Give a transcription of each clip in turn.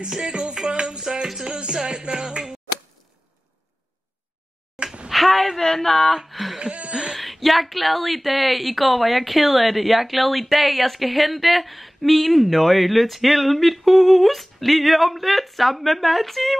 Bicycle from side to side now. Hej venner! Jeg er glad i dag. I går var jeg ked af det. Jeg er glad i dag. Jeg skal hente min nøgle til mit hus. Lige om lidt sammen med Matti.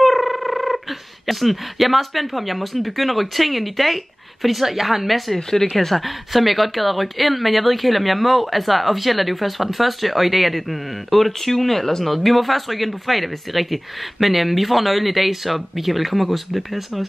Jeg er, sådan, jeg er meget spændt på, om jeg må sådan begynde at rykke ting ind i dag. Fordi så, jeg har en masse flyttekasser, som jeg godt gad at rykke ind, men jeg ved ikke helt, om jeg må. Altså, officielt er det jo først fra den første, og i dag er det den 28. eller sådan noget. Vi må først rykke ind på fredag, hvis det er rigtigt. Men øhm, vi får nøglen i dag, så vi kan vel komme og gå, som det passer os.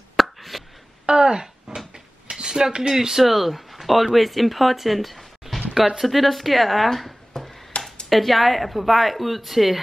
Åh, sluk lyset. Always important. Godt, så det der sker er, at jeg er på vej ud til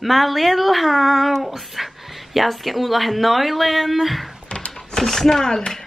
my little house. Jeg skal ud og have nøglen. Så snart...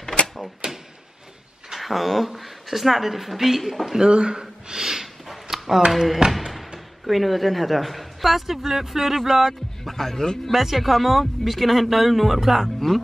Hov. Så snart er det forbi med og øh, gå ind ud af den her dør. Første fly- flytteblok. Nej, vel? Mads er kommet. Vi skal ind og hente nøglen nu. Er du klar? Mm.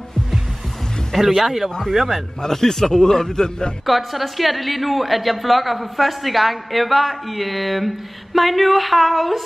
Hallo, jeg er helt oppe at køre, mand. Var der lige så hovedet op i den der? Godt, så der sker det lige nu, at jeg vlogger for første gang ever i øh, my new house.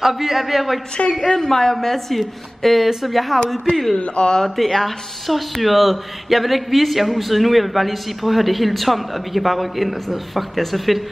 Og vi er ved at rykke ting ind, mig og Matti, øh, som jeg har ude i bilen, og det er så syret. Jeg vil ikke vise jer huset nu, jeg vil bare lige sige, prøv at høre, det er helt tomt, og vi kan bare rykke ind og sådan noget. Fuck, det er så fedt.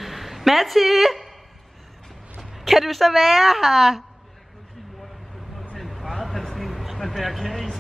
Matti! Kan du så være her?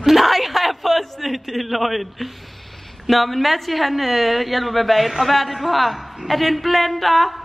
Nej, har jeg fået sådan det er løgn. Nå, men Matti han øh, hjælper med ind. Og hvad er det, du har? Er det en blender?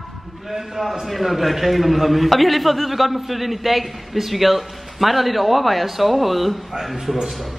Og vi har lige fået at vide, at vi godt må flytte ind i dag, hvis vi gad. Mig, der er lidt overvejer at sove herude. Ej, nu skal du også stoppe.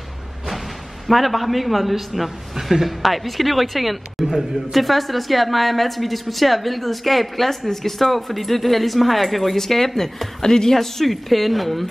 Mig, der bare har mega meget lyst nu. Ej, vi skal lige rykke ting ind. Det første, der sker, er, at mig og Matti, vi diskuterer, hvilket skab glasene skal stå. Fordi det er det, jeg ligesom har, jeg kan rykke skabene. Og det er de her sygt pæne nogen.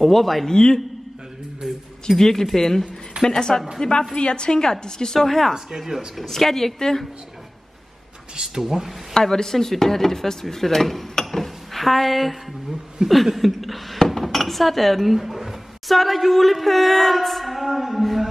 Overvej lige. Ja, det er virkelig pænt. De er virkelig pæne. Men altså, det er bare fordi, jeg tænker, at de skal stå her. Skal de også? Skal de ikke det? De er store? Ej, hvor er det sindssygt. Det her det er det første, vi flytter ind. Hej. Sådan. Så er der julepynt.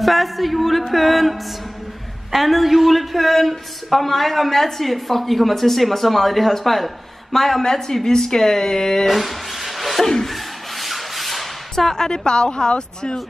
Første julepynt. Andet julepynt. Og mig og Matti. Fuck, I kommer til at se mig så meget i det her spejl. Mig og Matti, vi skal... øh, Så er det Bauhaus-tid.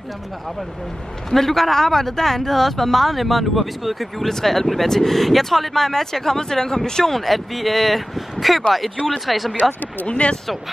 Vil du godt have arbejdet derinde? Det havde også været meget nemmere nu, hvor vi skal ud og købe juletræ og alt muligt Matti. Jeg tror lidt mig og Matti er kommet til den konklusion, at vi øh, køber et juletræ, som vi også skal bruge næste år.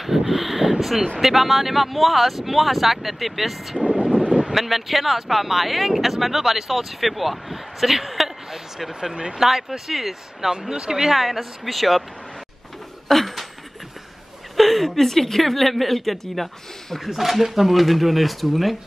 Sådan, det er bare meget nemmere. Mor har, også, mor har sagt, at det er bedst. Men man kender også bare mig, ikke? Altså man ved bare, at det står til februar. Så det... Nej, det skal det fandme ikke. Nej, præcis. Nå, men nu skal vi herind, og så skal vi shoppe. vi skal købe lidt mælkegardiner. Og Chris har glemt at måle vinduerne i stuen, ikke?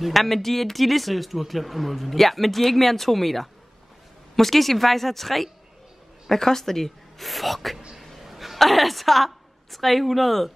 Ja, men de, de er lige Seriøst, du har glemt at måle vinduerne. Ja, men de er ikke mere end to meter. Måske skal vi faktisk have tre. Hvad koster de? Fuck. Altså, 300.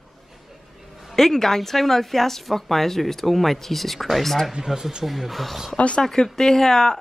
Ikke engang 370. Fuck mig, seriøst. Oh my Jesus Christ. Nej, de koster 2 meter. Og så har jeg købt det her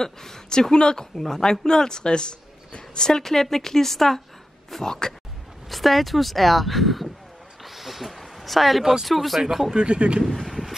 til 100 kroner. Nej, 150. Selvklæbende klister. Fuck. Status er... Så har jeg lige brugt 1000 kroner. Hygge, hygge.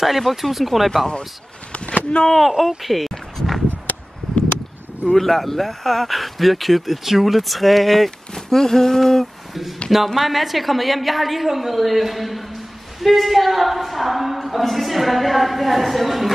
Så har jeg lige brugt 1000 kroner i Bauhaus. Nå, okay. Uh la la. Vi har købt et juletræ. Woohoo. Nå, mig og Mathia er kommet hjem. Jeg har lige hugget øh, lyskæder op på trappen. Og vi skal se, hvordan det her, det her det ser ud nu.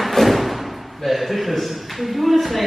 Hvad er det, Chris? Det er juletræ.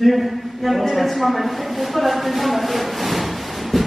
Ja. Jamen, det er lidt som om, man... Jeg tror, der er det, som man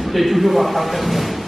Okay, du hører bare podcast.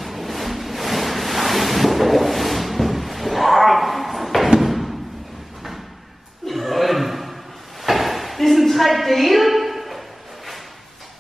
Det er sådan tre dele.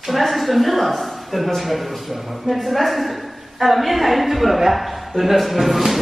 Så hvad skal stå nederst? Den her skal være første. Men så hvad skal stå... Er der mere herinde? Det kunne der være. Den her skal være det første.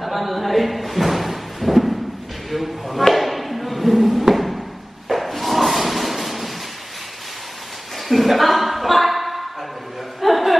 Der var noget herinde. Jo, hold op.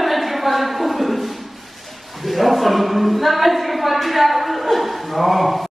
Man skal få det ud. Det er jo for nu. Nå, man skal få det der ud. Nå.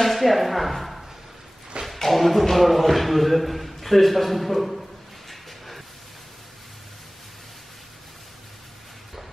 Hvad sker der her? Åh, men du prøver at holde ud af det. Chris, pas nu på.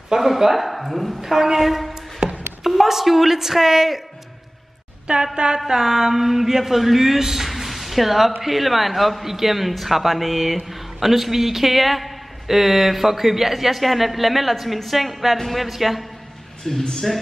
Fuck, hvor godt. Mm. Konge. Vores juletræ. Da, da, da. Vi har fået lys kædet op hele vejen op igennem trapperne. Og nu skal vi i Ikea øh, for at købe. Jeg, jeg skal have lameller til min seng. Hvad er det nu, jeg skal? Til din seng.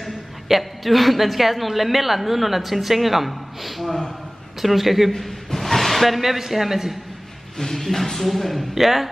Ja, du, man skal have sådan nogle lameller nedenunder til en sengeramme. Ah, Så du skal købe. Hvad er det mere, vi skal have, Matti? vi skal kigge på sofaen. Ja.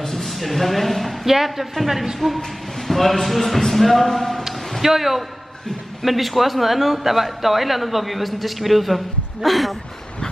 Og så skal vi have med. Ja, det fandt hvad det, vi skulle. Og vi og spise mad. Jo, jo. Men vi skulle også noget andet. Der var, der var et eller andet, hvor vi var sådan, det skal vi ud for.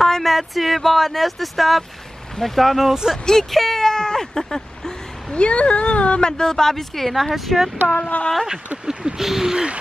Hej Matti, hvor er næste stop? McDonald's. IKEA! Juhu, man ved bare, at vi skal ind og have shirtboller.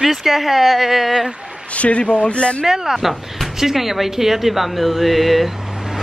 vi skal have øh, Shitty balls. lameller. Nå, sidste gang jeg var i IKEA, det var med øh,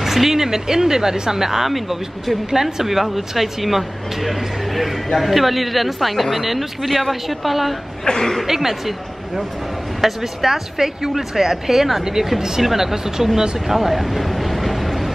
Celine, men inden det var det sammen med Armin, hvor vi skulle købe en plante, så vi var ude i tre timer. Det var lige lidt anstrengende, men øh, nu skal vi lige op og have shirtboller. Ikke Matti? Jo. Altså, hvis deres fake juletræ er pænere end det, vi har købt i Silva, der koster 200, så græder jeg.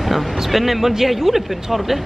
Nå, spændende. Må de har julepynt, tror du det?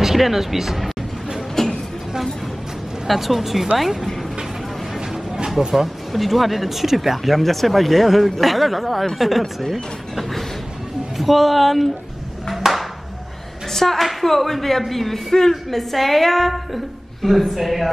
Vi skal derned og spise. Der er to typer, ikke? Hvorfor? Fordi du har det der tyttebær. Jamen, jeg ser bare ja og hører. At. Brødren. Så er kurven ved at blive fyldt med sager.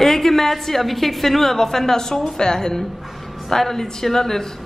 Ikke Matti, og vi kan ikke finde ud af, hvor fanden der er sofaer henne. Der er der lige chiller lidt.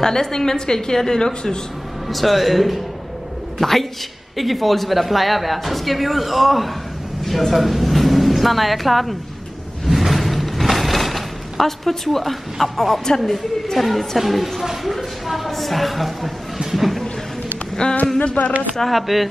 Der er næsten ingen mennesker i IKEA, det er luksus. Så, øh, nej, ikke i forhold til, hvad der plejer at være. Så skal vi ud. Åh, jeg tage den? nej, nej, jeg klarer den. Også på tur. Au, au, au, tag den lidt. Tag den lidt, tag den lidt. Um, bare sahabe.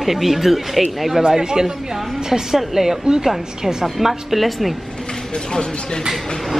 Okay, vi ved, aner ikke, hvad vej vi skal. Tag selv lager, udgangskasser, max belastning. Jeg tror vi skal.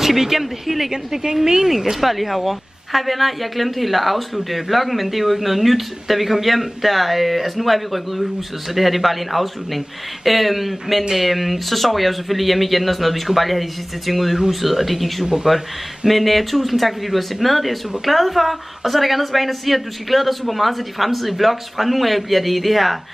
Skal vi igennem det hele igen? Det giver ingen mening. Jeg spørger lige herovre. Hej venner, jeg glemte helt at afslutte øh, vloggen, men det er jo ikke noget nyt. Da vi kom hjem, der, øh, altså nu er vi rykket ud i huset, så det her det er bare lige en afslutning. Øhm, men øh, så sov jeg jo selvfølgelig hjemme igen og sådan noget. Vi skulle bare lige have de sidste ting ud i huset, og det gik super godt. Men øh, tusind tak, fordi du har set med. Det er jeg super glad for. Og så er der gerne tilbage at sige, at du skal glæde dig super meget til de fremtidige vlogs. Fra nu af bliver det i det her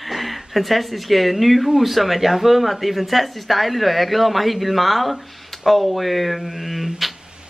fantastiske nye hus, som at jeg har fået mig. Det er fantastisk dejligt, og jeg glæder mig helt vildt meget. Og Øh,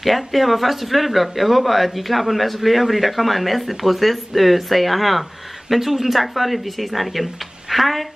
ja, det her var første flytteblok. Jeg håber, at I er klar på en masse flere, fordi der kommer en masse processager øh, her. Men tusind tak for det. Vi ses snart igen. Hej!